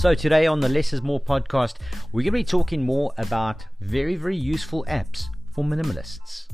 So, today on the Less is More podcast, we're going to be talking more about very, very useful apps for minimalists.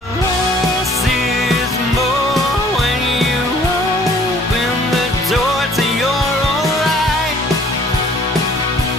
Less is more when you open the door to your own life.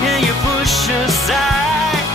And you push aside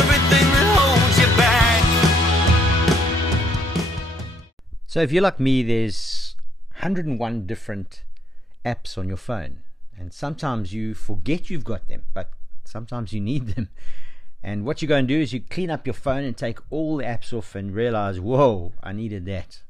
everything that holds you back. So, if you're like me, there's 101 different apps on your phone, and sometimes you forget you've got them, but sometimes you need them. And what you go and do is you clean up your phone and take all the apps off and realize, whoa, I needed that.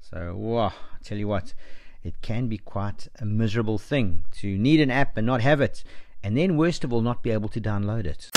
So, whoa, I tell you what, it can be quite a miserable thing to need an app and not have it, and then, worst of all, not be able to download it.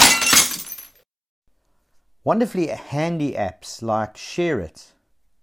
Wonderfully handy apps like ShareIt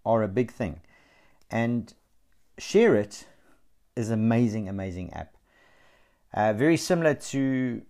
are a big thing. And ShareIt is an amazing, amazing app. Uh, very similar to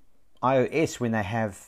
iOS when they have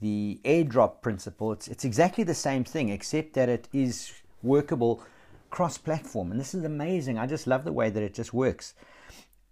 the airdrop principle. It's, it's exactly the same thing, except that it is workable cross platform. And this is amazing. I just love the way that it just works.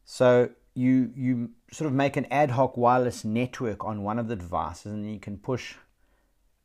So you, you sort of make an ad hoc wireless network on one of the devices and you can push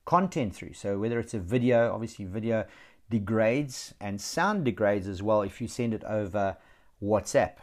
content through. So whether it's a video, obviously video degrades and sound degrades as well if you send it over WhatsApp.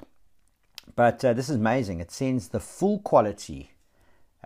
But uh, this is amazing. It sends the full quality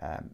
um,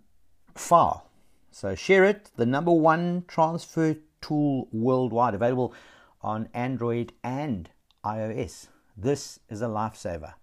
file. So ShareIt. the number one transfer tool worldwide, available on Android and iOS. This is a lifesaver.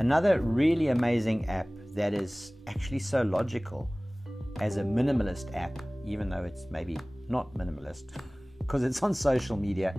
Another really amazing app that is actually so logical as a minimalist app, even though it's maybe not minimalist, because it's on social media,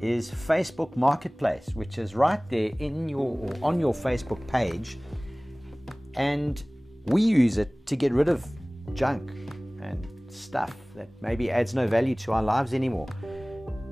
is Facebook Marketplace, which is right there in your or on your Facebook page, and we use it to get rid of junk and stuff that maybe adds no value to our lives anymore.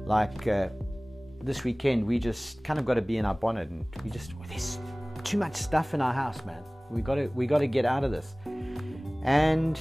Like uh, this weekend, we just kind of got to be in our bonnet, and we just there's too much stuff in our house, man. We got to we got to get out of this. And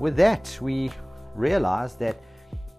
with that, we realized that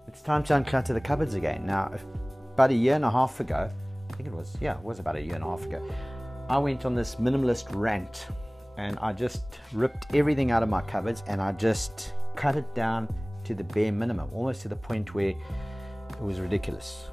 it's time to unclutter the cupboards again. Now, about a year and a half ago, I think it was, yeah, it was about a year and a half ago, I went on this minimalist rant and I just ripped everything out of my cupboards and I just cut it down to the bare minimum, almost to the point where it was ridiculous.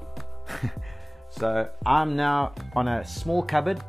so I'm now on a small cupboard,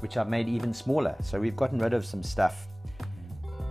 which I've made even smaller. So we've gotten rid of some stuff.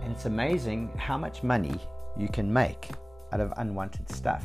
And it's amazing how much money you can make out of unwanted stuff.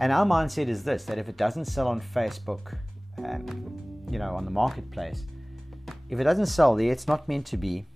And our mindset is this that if it doesn't sell on Facebook, um, you know, on the marketplace, if it doesn't sell there, it's not meant to be.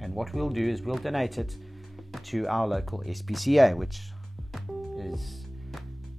And what we'll do is we'll donate it to our local SPCA, which is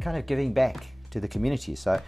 kind of giving back to the community. So,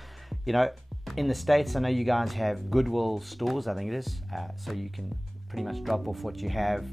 you know, in the States, I know you guys have Goodwill stores, I think it is. Uh, so you can pretty much drop off what you have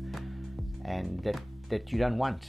and that, that you don't want.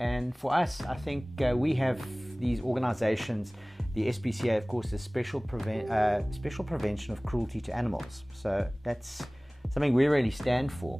And for us, I think uh, we have these organizations. The SPCA, of course, is special, uh, special prevention of cruelty to animals. So that's something we really stand for.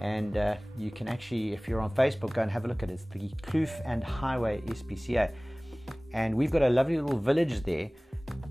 And uh, you can actually, if you're on Facebook, go and have a look at it. It's the Kloof and Highway SPCA. And we've got a lovely little village there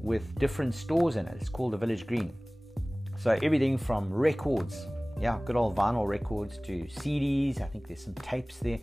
with different stores in it. It's called the Village Green. So everything from records, yeah, good old vinyl records to CDs. I think there's some tapes there.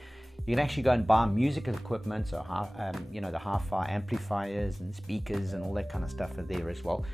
You can actually go and buy musical equipment, so um, you know the hi-fi amplifiers and speakers and all that kind of stuff are there as well.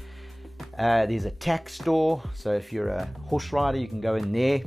Uh, there's a tack store, so if you're a horse rider, you can go in there.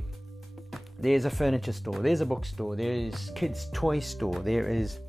There's a furniture store. There's a bookstore. There's kids' toy store. There is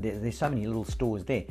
there, there's so many little stores there.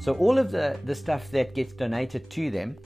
So all of the the stuff that gets donated to them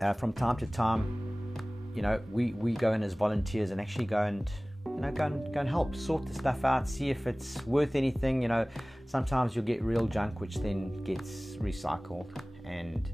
uh, from time to time, you know, we we go in as volunteers and actually go and you know, go and, go and help sort the stuff out, see if it's worth anything. You know, sometimes you'll get real junk, which then gets recycled, and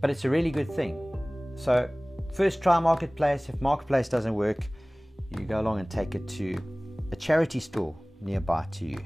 but it's a really good thing. So, first try Marketplace. If Marketplace doesn't work, you go along and take it to a charity store nearby to you.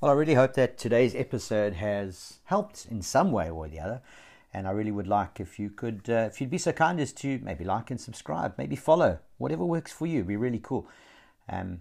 Well, I really hope that today's episode has helped in some way or the other. And I really would like if you could, uh, if you'd be so kind as to maybe like and subscribe, maybe follow, whatever works for you. It'd be really cool. Um,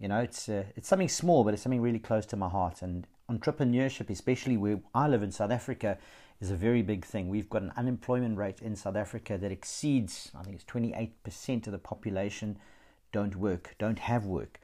you know, it's uh, it's something small, but it's something really close to my heart, and entrepreneurship, especially where I live in South Africa, is a very big thing. We've got an unemployment rate in South Africa that exceeds, I think it's 28% of the population don't work, don't have work.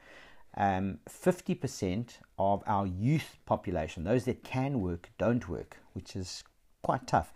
Um, 50% of our youth population, those that can work, don't work, which is quite tough.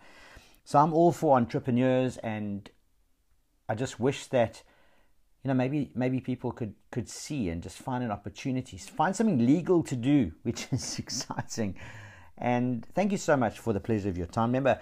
So I'm all for entrepreneurs, and I just wish that you know maybe maybe people could could see and just find an opportunity, find something legal to do, which is exciting. And thank you so much for the pleasure of your time. Remember,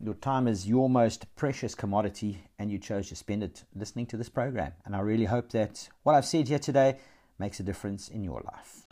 your time is your most precious commodity, and you chose to spend it listening to this program. And I really hope that what I've said here today makes a difference in your life.